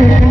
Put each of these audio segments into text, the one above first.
Thank you.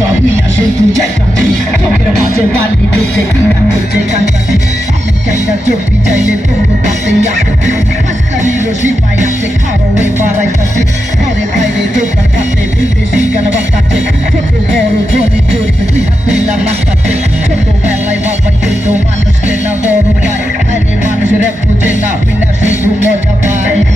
বারো কত বিনা শুধু যাইতাছি চোখের মাঝে বালি ঢুকছে কিনা করছে কান্দাছি আমি চাই না চোখি চাইলে তোমরা তাতে আসছি মাস্টারি রশি পাই আছে খারো হয়ে বাড়াইতাছি ঘরে বাইরে দোকান পাতে বিদেশি গান বাস্তাছে ছোট বড় ধনী গরিব দুই হাত মিলাম নাস্তাছে ছোটবেলায় বাবা কিন্তু মানুষকে না বড় পায় আরে মানুষের এক বুঝে না বিনা শুধু মজা পায়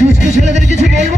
দুষ্টু ছেলেদের কিছু বলব?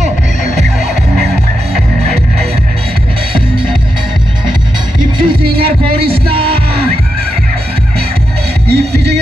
করিস না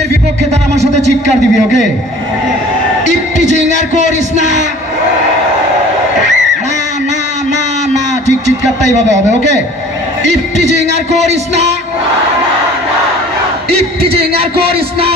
বিপক্ষে তারা আমার সাথে চিৎকার দিবি, ওকে? ইফটিজিং আর করিস না। না না হবে, ওকে? ইফটিজিং আর করিস না। ইফটিজিং আর করিস না।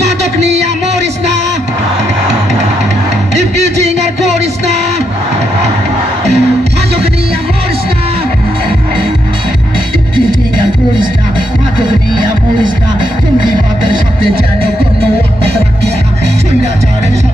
মাদক নিয়ে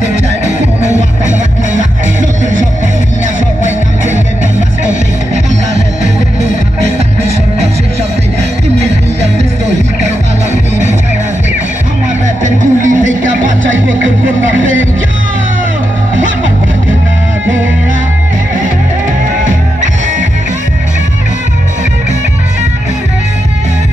Did I